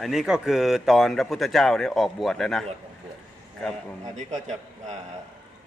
อันนี้ก็คือตอนพระพุทธเจ้าได้ออกบวชแล้วนะ บวชออกบวชครับอ่าผม อันนี้ก็จะอ่า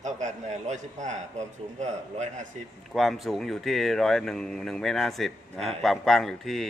เท่ากันร้อยสิบห้าความสูงก็ร้อยห้าสิบ ความสูงอยู่ที่ร้อยหนึ่งหนึ่งเมตรห้าสิบนะฮะใช่ ความกว้างอยู่ที่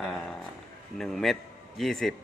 อ่าหนึ่งเมตรยี่สิบ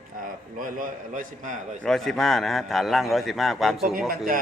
ร้อยร้อยร้อยสิบห้าร้อยสิบห้านะฮะฐานล่างร้อยสิบห้าความสูงพวก็นี้มันคือ จะ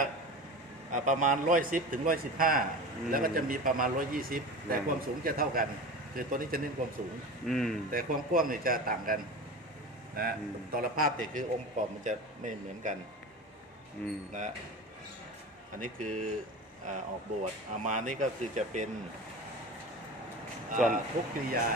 อ่าประมาณร้อยสิบถึงร้อยสิบห้าอืมแล้วก็จะมีประมาณร้อยยี่สิบแต่อืม ความสูงจะเท่ากัน คือตัวนี้จะเน้นความสูง อืมแต่ความกว้างเนี่ยจะต่างกัน นะอืม ตรภาพเนี่ยคือองค์ประกอบมันจะไม่เหมือนกันอืมนะอันนี้คืออ่าออกบวชอามานี่ก็คือจะเป็นอ่าทุกกิริยา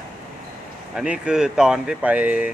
อันนี้คือตอนที่ไป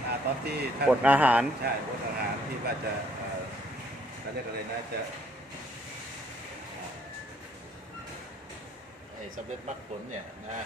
อ่าตอนที่ท่นอดอาหาร ใช่อดอาหารที่ว่าจะเอ่อเขาเรียกอะไรนะจะอ่าไอ้สำเร็จมรรคผลเนี่ยนะ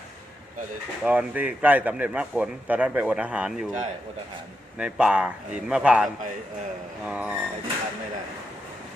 ก็เลยตอนที่ใกล้สำเร็จมรรคผลตอนนั้นไปอดอาหารอยู่ใช่อดอาหารในป่าหินมะพร้านต์ไปเอออ๋อไปที่ทันไม่ได้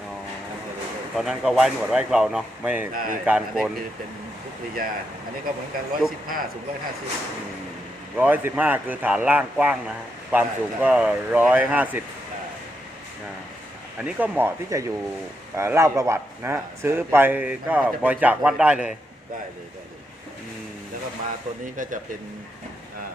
อ๋อตอนนั้นก็ไว้หนวดไว้เกลาเนาะไม่ใช่มีการโกนอัคือเป็นทุกกิริยา อันนี้ก็เหมือนกันร้อยทุกสิบห้าสูงร้อยห้าสิบร้อยสิบห้าคือฐานล่างกว้างนะฮะความสูงก็ร้อยห้าสิบอันนี้ก็เหมาะที่จะอยู่อ่าเล่าประวัตินะฮะซื้อไปก็บริจาควัดได้เลย ได้เลยได้เลยอืม แล้วก็มาตัวนี้ก็จะเป็นอ่า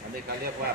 อันนี้เขาเรียกว่า